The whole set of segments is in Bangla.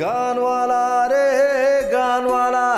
গানওয়ালা রে, গানওয়ালা।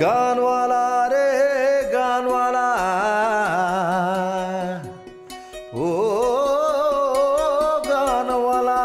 গানওয়ালা রে, গানওয়ালা। ও গানওয়ালা।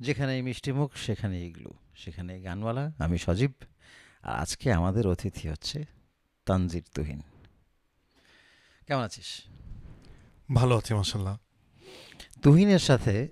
যেখানে মিষ্টি মুখ সেখানে ইগলু সেখানে গানওয়ালা। আমি সজীব আজকে আমাদের অতিথি হচ্ছে তানজির তুহিন। কেমন আছিস? ভালো আছি মাসাল্লাহ তুহিনের সাথে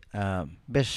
বেশ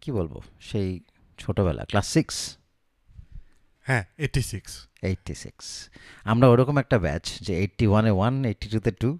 কি বলব সেই ছোটবেলা ক্লাস সিক্স? হ্যাঁ এইটি সিক্স এইটটি সিক্স আমরা ওরকম একটা ব্যাচ যে এইটটি ওয়ানে ওয়ান এইটটি টুতে টু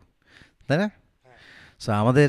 তাই না? সো আমাদের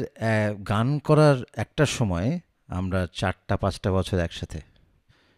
গান করার একটা সময় আমরা চারটা পাঁচটা বছর একসাথে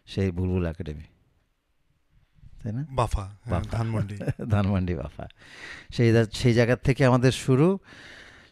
সেই বুলবুল একাডেমি। তাই না? বাফা হ্যাঁ, ধানমন্ডি। ধানমন্ডি বাফা। সেই সেই জায়গার থেকে আমাদের শুরু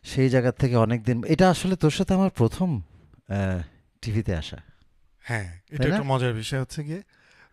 সেই জায়গার থেকে অনেক দিন এটা আসলে তোর সাথে আমার প্রথম টিভিতে আসা। হ্যাঁ এটা একটা মজার বিষয় হচ্ছে গিয়ে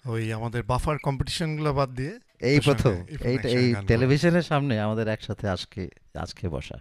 ওই আমাদের বাফার কম্পিটিশনগুলো বাদ দিয়ে এই প্রথম এই এইটা এই টেলিভিশনের সামনে আমাদের একসাথে আজকে আজকে বসা।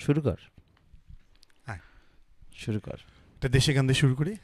শুরু কর। হ্যাঁ। শুরু কর। একটা দেশে গান দিয়ে শুরু করি?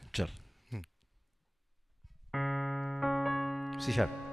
সিসার ও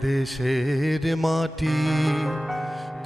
দেশের মাটি,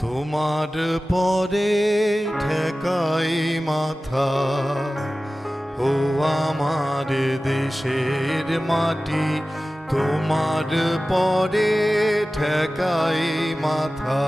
তোমার পরে ঠেকাই মাথা। ও আমার দেশের মাটি, তোমার পরে ঠেকাই মাথা।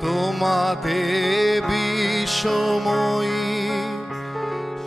তোমাতে বিশ্বময়ী,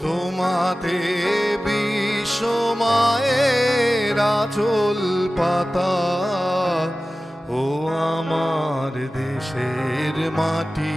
তোমাতে বিশ্বমায়ের আচল পাতা। আমার দেশের মাটি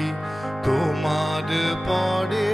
তোমার পরে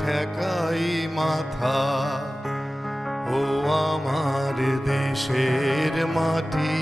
ঠেকাই মাথা। ও আমার দেশের মাটি।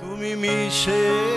তুমি মিশে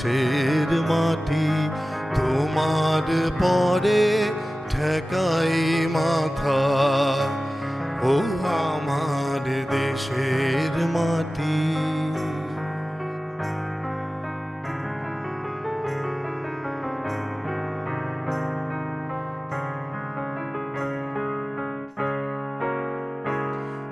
দেশের মাটি, তোমার পরে ঠেকাই মাথা। ও আমার দেশের মাটি।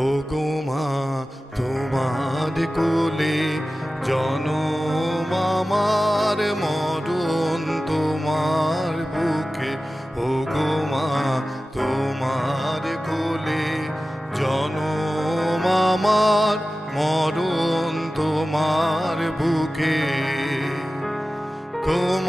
ও গোমা তোমার কোলে জনম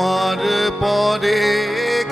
তোমার পরে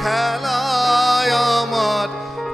খেলায় আমার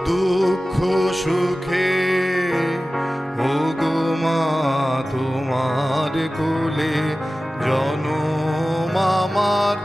দুঃখ, সুখে। ও গোমা তোমার কোলে জনম আমার,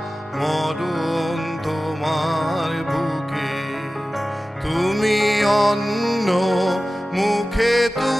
মরণ তোমার বুকে। তুমি অন্য মুখে তুলে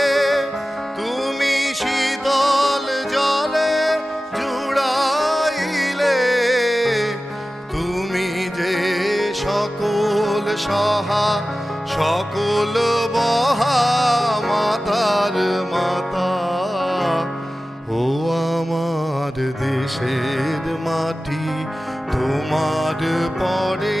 তোমার পরে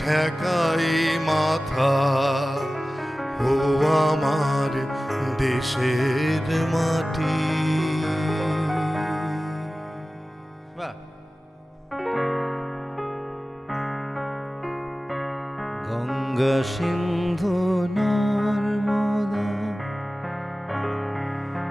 ঠেকাই মাথা। ও আমার দেশের মাটি। গঙ্গা সিন্ধু নর্মদা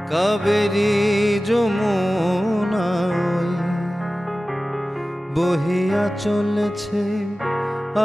কাবেরী চলেছে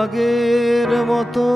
আগের মতো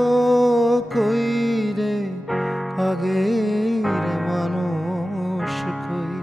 কই রে? আগের মানুষ কই?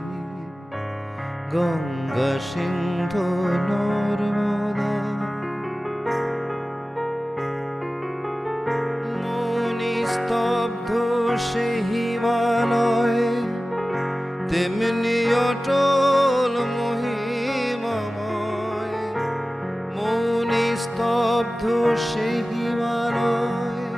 গঙ্গা সিন্ধু নর্মদা। মনি স্তব্ধ সে হিমালয়, তেমনি অটল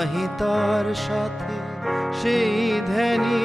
নাহি তার সাথে সেই ধ্যানী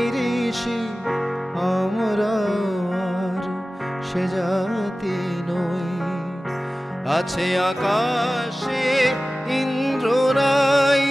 ঋষি আমরা সে জাতি নই। আছে আকাশে ইন্দ্র নাই,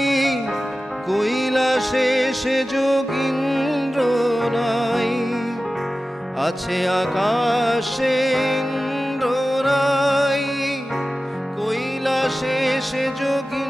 কৈলাসে সে যোগীন্দ্র নাই। আছে আকাশে ইন্দ্র নাই, কৈলাসে সে যোগীন্দ্র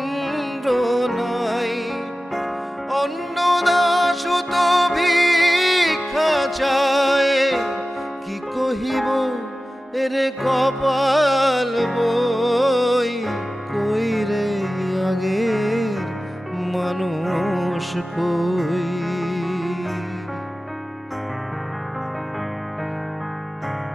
এরে কপাল বই কই রে আগের মানুষ কই?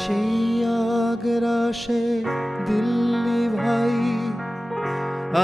সেই আগ্রাসে দিল্লি ভাই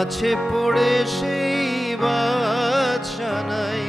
আছে পড়ে সেই বাদশানাই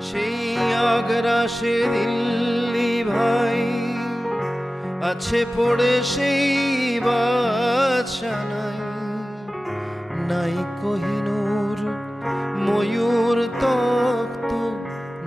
সেই আগ্রাসে দিল্লি ভাই আছে পড়ে সেই বাদশানাই নাই। কহিনুর, ময়ূর তক্ত,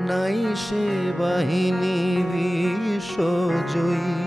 নাই সে বাহিনী বিশ্বজয়ী।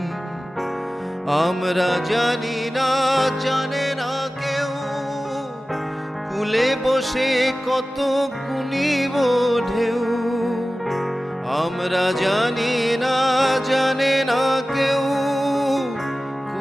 আমরা জানি না, জানে না কেউ, কুলে বসে কত গুনিব ঢেউ। আমরা জানি না, জানে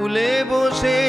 কুলে বসে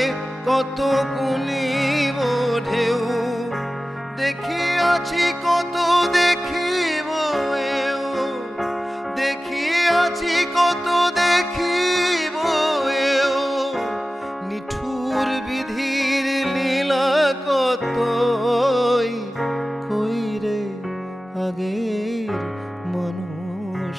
কত কুলি ঢেউ। দেখিয়াছি কত দেখিব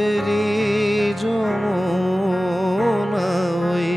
কাবেরী যমুনা ওই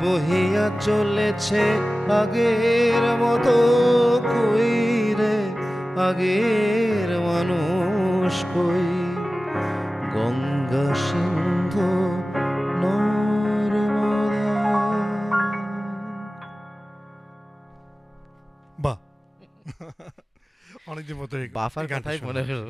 বহিয়া চলেছে আগের মতো কই রে? আগের মানুষ কই? গঙ্গা সিন্ধু বাহ। অনেকদিন মতো বাফার কথাই মনে হলো।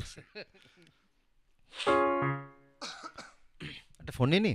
একটা ফোন নিয়ে নি?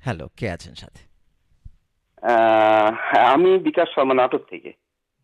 হ্যালো কে আছেন সাথে? আমি বিকাশ শর্মা নাটক থেকে।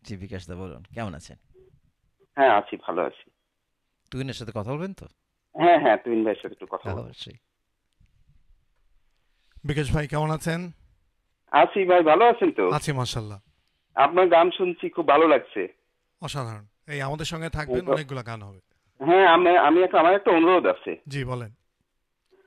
জি বিকাশ দা বলুন কেমন আছেন? হ্যাঁ আছি ভালো আছি। তুহিনের সাথে কথা বলবেন তো? হ্যাঁ হ্যাঁ তুহিন ভাইয়ের সাথে একটু কথা অবশ্যই। বিকাশ ভাই কেমন আছেন? আছি ভাই ভালো আছেন তো? আছি মাশাল্লাহ আপনার গান শুনছি খুব ভালো লাগছে। অসাধারণ। এই আমাদের সঙ্গে থাকবেন অনেকগুলো গান হবে। হ্যাঁ আমি আমি একটা আমার একটা অনুরোধ আছে। জি বলেন।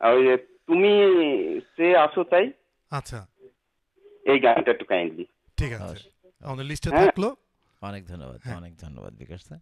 ওই যে তুমি সে আসো তাই? আচ্ছা। এই গানটা একটু কাইন্ডলি ঠিক আছে। আমাদের লিস্টে হ্যাঁ। থাকল? অনেক ধন্যবাদ হ্যাঁ। অনেক ধন্যবাদ বিকাশ দা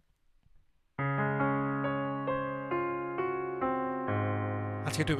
আজকে একটু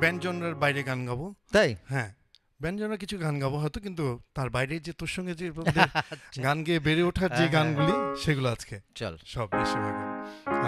ব্যঞ্জনের বাইরে গান গাবো। তাই? হ্যাঁ। ব্যঞ্জনের কিছু গান গাবো হয়তো কিন্তু তার বাইরে যে তোর সঙ্গে যে গান গেয়ে বেড়ে ওঠার যে হ্যাঁ। গানগুলি সেগুলো আজকে চল। সব বেশিরভাগ।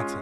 আচ্ছা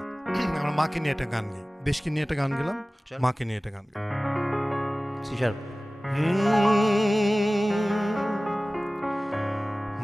আমরা মাকে নিয়ে একটা গান গাই। দেশকে নিয়ে একটা গান গেলাম মাকে নিয়ে একটা গান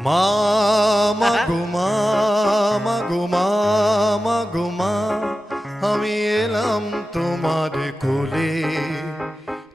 মা মা মাগো মা মা আমি এলাম তোমার কোলে।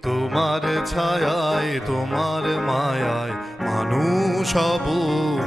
তোমার ছায়ায় তোমার মায়ায় মানুষ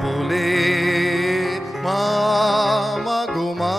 বলে। মা মাগো মা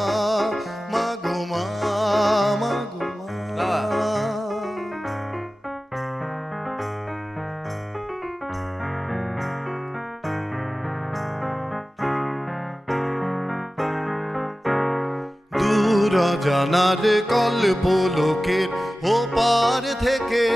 জানার কল্প লোকের ওপার থেকে।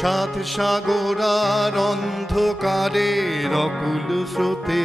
সাত সাগরার অন্ধকারের অকুল স্রোতে।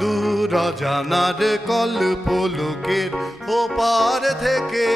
দূর জানার কল্প লোকের ওপার থেকে।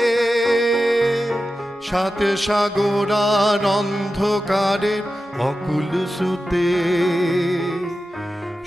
সাত সাগরার অন্ধকারের অকুল স্রোতে।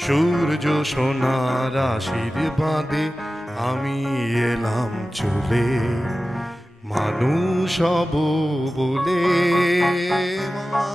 সূর্য সোনার আশীর্বাদে আমি এলাম চলে। মানুষ বলে মা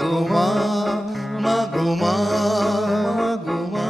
গো, মা মা গো, মা মা গো, মা।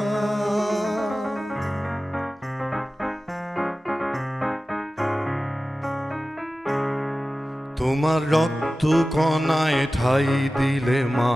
তোমার রক্ত কণায় ঠাই দিলে মা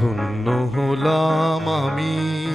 ধন্য হলাম আমি।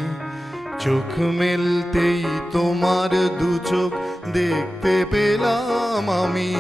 চোখ মেলতেই তোমার দু চোখ দেখতে পেলাম আমি।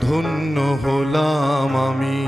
ধন্য হলাম আমি।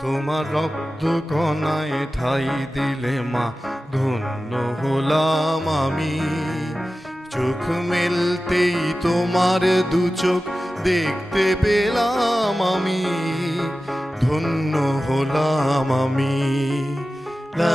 তোমার রক্ত কণায় ঠাই দিলে মা, ধন্য হলাম আমি। চোখ মেলতেই তোমার দু চোখ দেখতে পেলাম আমি। ধন্য হলাম আমি লা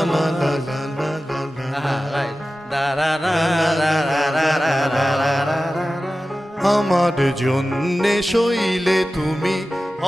আমার জন্যে শৈলে তুমি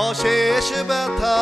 অশেষ ব্যথা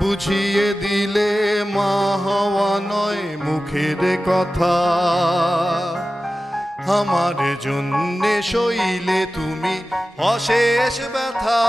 বুঝিয়ে দিলে মা হওয়া নয় মুখের কথা আমার জন্যে শৈলে তুমি অশেষ ব্যথা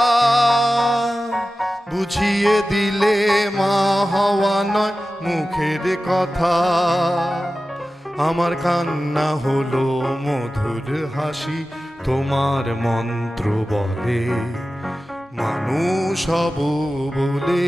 বুঝিয়ে দিলে মা হওয়া নয় মুখের কথা। আমার কান্না হলো মধুর হাসি, তোমার মন্ত্র বলে, মানুষ বলে।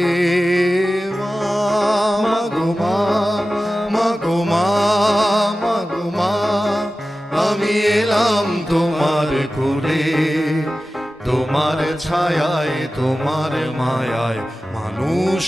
ছায়ায়, তোমার মায়ায় মানুষ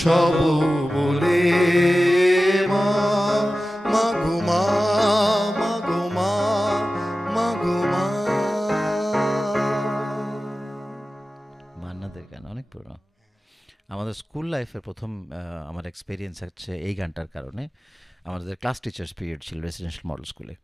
বলে মা। গান অনেক পুরনো। আমাদের স্কুল লাইফের প্রথম আমার এক্সপিরিয়েন্স হচ্ছে এই গানটার কারণে। আমাদের ক্লাস টিচার্স পিরিয়ড ছিল রেসিডেন্সিয়াল মডেল স্কুলে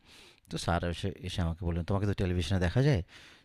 তো স্যার এসে এসে আমাকে বললেন, তোমাকে তো টেলিভিশনে দেখা যায়?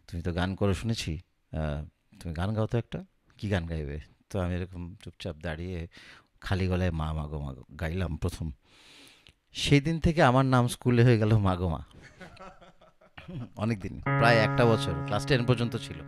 তুমি তো গান করে শুনেছি। তুমি গান গাও তো একটা। কী গান গাইবে? তো আমি এরকম চুপচাপ দাঁড়িয়ে খালি গলায় মা মাগো মা গাইলাম প্রথম। সেই দিন থেকে আমার নাম স্কুলে হয়ে গেল মাগো মা। অনেক দিন প্রায় একটা বছর ক্লাস টেন পর্যন্ত ছিল।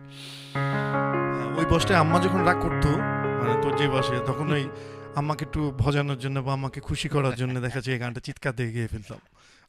ওই বসটায় আম্মা যখন রাগ করতো মানে তোর যে বসে তখন ওই আম্মাকে একটু ভজানোর জন্য বা আমাকে খুশি করার জন্য দেখা যায় এই গানটা চিৎকার দিয়ে গিয়ে ফেলতাম।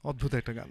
অদ্ভুত একটা গান।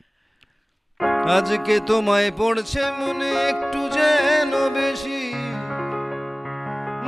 আজকে তোমায় পড়ছে মনে একটু যেন বেশি।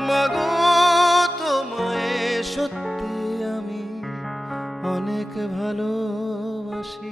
মাগো তোমায় সত্যি আমি অনেক ভালোবাসি।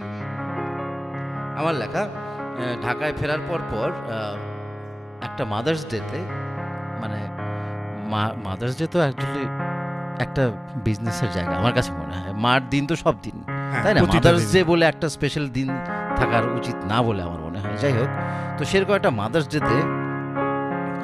আমার লেখা ঢাকায় ফেরার পর পর একটা মাদার্স ডেতে মানে মাদার্স ডে তো অ্যাকচুয়ালি একটা বিজনেসের জায়গা আমার কাছে মনে হয়। মার দিন তো সব দিন। হ্যাঁ, তাই না? মাদার্স ডে বলে একটা স্পেশাল দিন থাকার উচিত না বলে আমার মনে হয়। যাই হোক তো সেরকম একটা মাদার্স ডেতে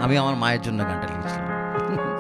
আমি আমার মায়ের জন্য গানটা লিখেছিলাম।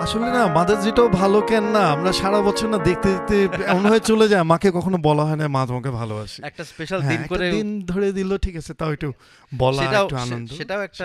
আসলে না মাদার যেটাও ভালো কেন না? আমরা সারা বছর না দেখতে দেখতে এমন হয়ে চলে যায় মাকে কখনো বলা হয় না মা তোমাকে ভালোবাসে। একটা স্পেশাল হ্যাঁ, দিন করে দিন ধরে দিল ঠিক আছে তাও একটু বলা একটু আনন্দ। সেটাও একটা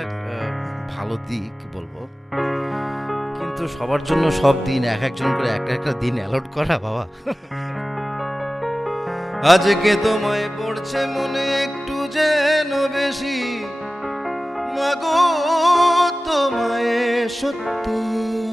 ভালো দিক বলব। কিন্তু সবার জন্য সব দিন এক একজন করে এক একটা দিন অ্যালট করা বাবা। আজকে তোমায় পড়ছে মনে একটু যেন বেশি। মাগো তোমায় সত্যি।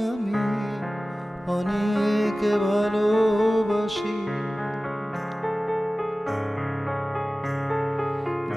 অনেক ভালোবাসি।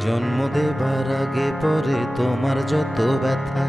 জন্ম দেবার আগে পরে তোমার যত ব্যথা,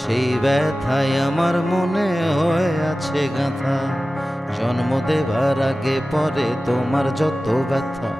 সেই ব্যথায় আমার মনে হয়ে আছে গাঁথা। জন্ম দেবার আগে পরে তোমার যত ব্যথা,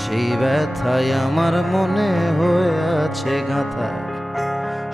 সেই ব্যথায় আমার মনে হয়ে আছে গাঁথা।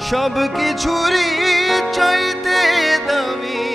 সব কিছুরই চাইতে দামি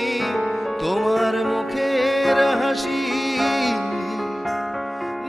মুখের হাসি।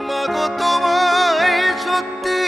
মাগো, তোমায় সত্যি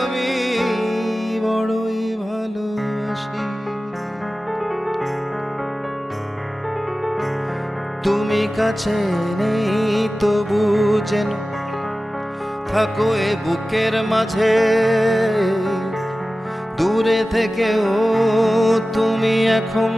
আমি বড়ই ভালোবাসি। তুমি কাছে নেই তবু যেন থাকো এ বুকের মাঝে। দূরে থেকেও তুমি এখন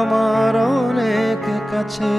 আমার অনেক কাছে,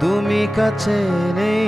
তুমি কাছে নেই,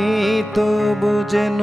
তবু যেন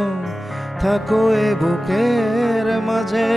থাকো এ বুকের মাঝে।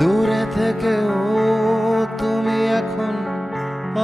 দূরে থেকেও তুমি এখন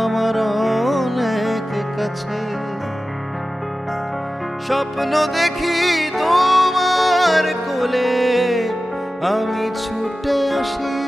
আমার অনেক কাছে। স্বপ্ন দেখি তোমার কোলে, আমি ছুটে আসি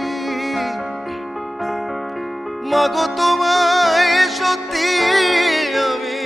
মাগো, তোমায় সত্যি আমি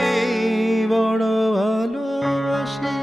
বড় ভালোবাসি।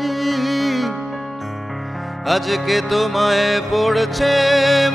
আজকে তোমায় পড়ছে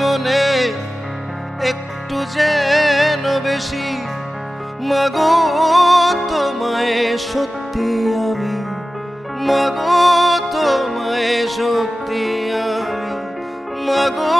মনে একটু যেন বেশি। মাগো, তোমায় সত্যি আমি, মাগো, তোমায় সত্যি আমি, মাগো,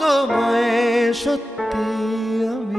তোমায় সত্যি আমি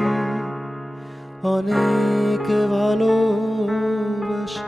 অনেক ভালোবাসি।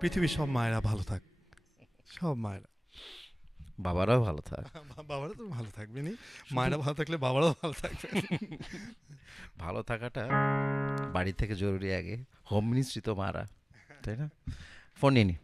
পৃথিবীর সব মায়েরা ভালো থাক। সব মায়েরা। বাবারাও ভালো থাক। বাবারা তো ভালো থাকবে নি। মায়েরা ভালো থাকলে বাবারাও ভালো থাকবে। ভালো থাকাটা বাড়ি থেকে জরুরি আগে। হোম মিনিস্ট্রি তো মারা তাই না? ফোন নিয়ে নি।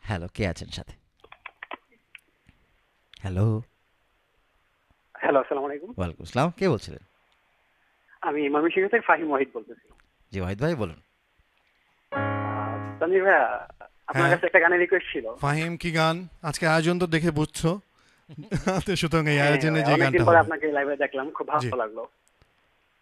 হ্যালো কে আছেন সাথে? হ্যালো? হ্যালো আসসালামু আলাইকুম। ওয়ালাইকুম আসসালাম। কে বলছিলেন? আমি ময়মনসিংহ থেকে ফাহিম ওয়াহিদ বলতেছি। জি ওয়াহিদ ভাই বলুন। তানভীর ভাইয়া আপনার হ্যাঁ। কাছে একটা গানের রিকোয়েস্ট ছিল। ফাহিম কি গান? আজকে আয়োজন তো দেখে বুঝছ। সুতরাং এই আয়োজনে যে হ্যাঁ, অনেকদিন গানটা আপনাকে লাইভে দেখলাম খুব ভালো লাগল।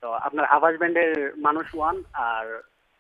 তো আপনার আবাস ব্যান্ডের মানুষ ওয়ান আর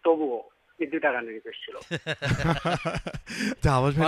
তবুও এই দুইটা গানের রিকোয়েস্ট ছিল।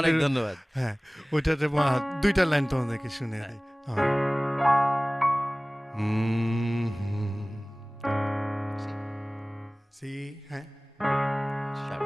অনেক ধন্যবাদ। হ্যাঁ ওইটাতে দুইটা লাইন তোমাদেরকে শুনে দিই।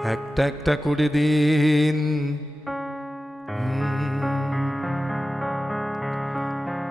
একটা একটা করে দিন।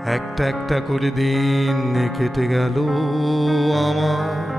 একটা একটা করে দিন কেটে গেল আমার।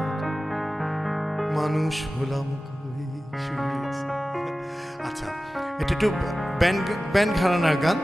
মানুষ হলাম আচ্ছা এটা একটু ব্যান্ড ব্যান্ড ঘরানার গান।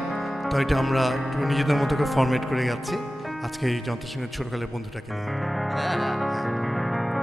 তো এটা আমরা একটু নিজেদের মতো করে ফরম্যাট করে যাচ্ছি। আজকে এই যন্ত্রের সঙ্গে ছোটকালের বন্ধুটাকে নিয়ে।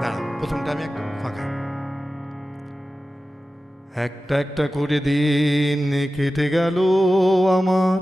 দাঁড়া প্রথমটা আমি একটু ফাঁকা। একটা একটা করে দিন কেটে গেল আমার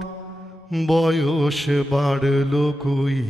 বয়স বাড়লো কই?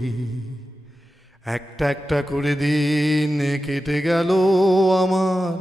একটা একটা করে দিন কেটে গেল আমার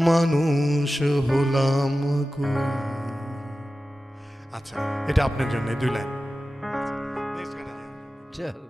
মানুষ হলাম কই? আচ্ছা এটা আপনার জন্য দুই লাইন। যাই আমরা। চল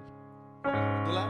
দোলা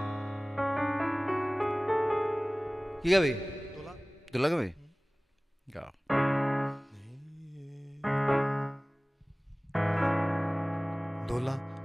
কি গাবি দোলা। দোলা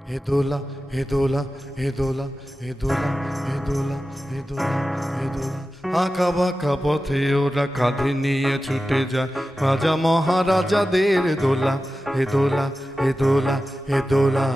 হে দোলা হে দোলা হে দোলা হে দোলা হে দোলা হে দোলা হে দোলা আঁকা বাঁকা পথে ওরা কাঁধে নিয়ে ছুটে যায় রাজা মহারাজাদের দোলা হে দোলা হে দোলা হে দোলা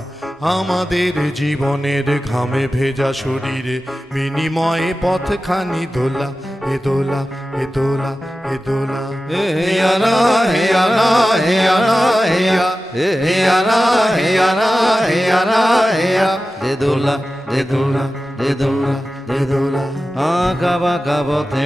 আমাদের জীবনের ঘামে ভেজা শরীরে বিনিময়ে পথখানি দোলা হে দোলা হে দোলা হে দোলা। হে আনা হে আনা হে আনা হে আ। হে আনা হে আনা হে আনা হে আ। দে দোলা দে দোলা দে দোলা দে দোলা।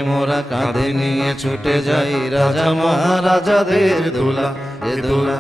মোরা কাঁধে নিয়ে ছুটে যাই রাজা মহারাজাদের দোলা দে দোলা।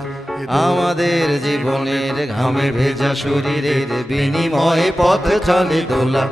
আমাদের জীবনের ঘামে ভেজা শরীরের বিনিময়ে পথ চলে দোলা।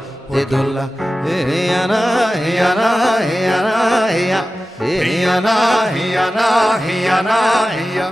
দোলা হে আনা হে আনা হে আনা হে আ হিয়া না হিয়া না হিয়া না হিয়া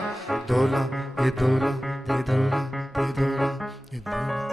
দোলা এ দোলা এ দোলা এ দোলা এ দোলা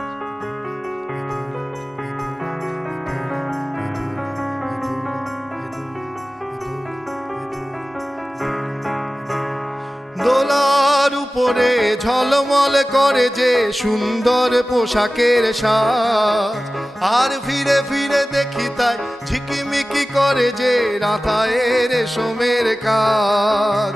দোলার উপরে ঝলমল করে যে সুন্দর পোশাকের সাজ আর ফিরে ফিরে দেখি তাই ঝিকিমিকি করে যে রাতায়ের সোমের কাজ।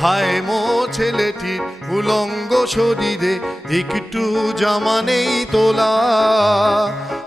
হায় মো ছেলেটির উলঙ্গ শরীরে একটু জামা নেই তোলা।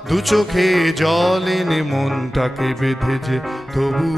দু চোখে জল এনে মনটাকে বেঁধে যে তবু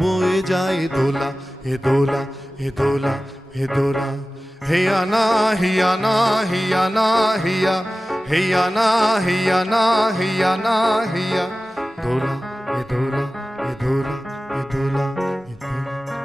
বয়ে যায় দোলা, এ দোলা এ দোলা এ দোলা। Hiya na, hiya na, hiya na, hiya. Hiya na, hiya na, hiya na, hiya. Dola, ye dola, ye dola, ye dola, ye dola.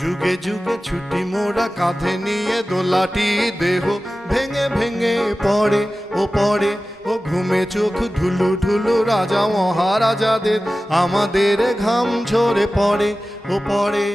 যুগে যুগে ছুটি মোরা কাঁধে নিয়ে দোলাটি দেহ ভেঙে ভেঙে পড়ে ও পড়ে, ও ঘুমে চোখ ঢুলু ঢুলু রাজা মহারাজাদের, আমাদের ঘাম ঝরে পড়ে, ও পড়ে।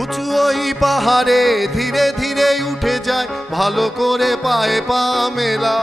উঁচু ওই পাহাড়ে ধীরে ধীরে উঠে যায়, ভালো করে পায়ে পা মেলা।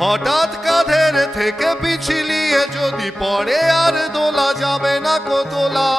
হঠাৎ কাঁধের থেকে পিছলিয়ে যদি পড়ে, আর দোলা যাবে না কো দোলা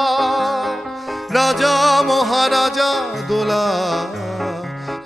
রাজা মহারাজা দোলা।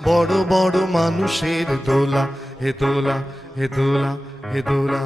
বড় বড় মানুষের দোলা হে দোলা হে দোলা হে দোলা।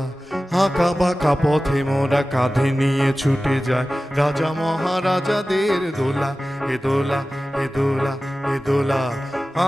আঁকা বাঁকা পথে মোরা কাঁধে নিয়ে ছুটে যায় রাজা মহারাজাদের দোলা হে দোলা হে দোলা হে দোলা।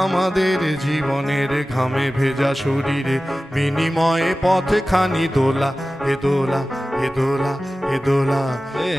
আমাদের জীবনের ঘামে ভেজা শরীরে বিনিময়ে পথে খানি দোলা হে দোলা হে দোলা হে দোলা।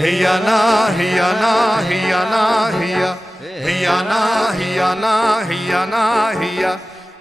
হিয়া না হিয়া না হিয়া না হিয়া। হিয়া না হিয়া না হিয়া না হিয়া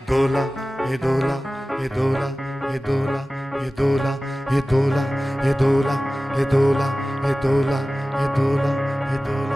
দোলা হে দোলা হে দোলা হে দোলা হে দোলা হে দোলা হে দোলা হে দোলা হে দোলা হে দোলা হে দোলা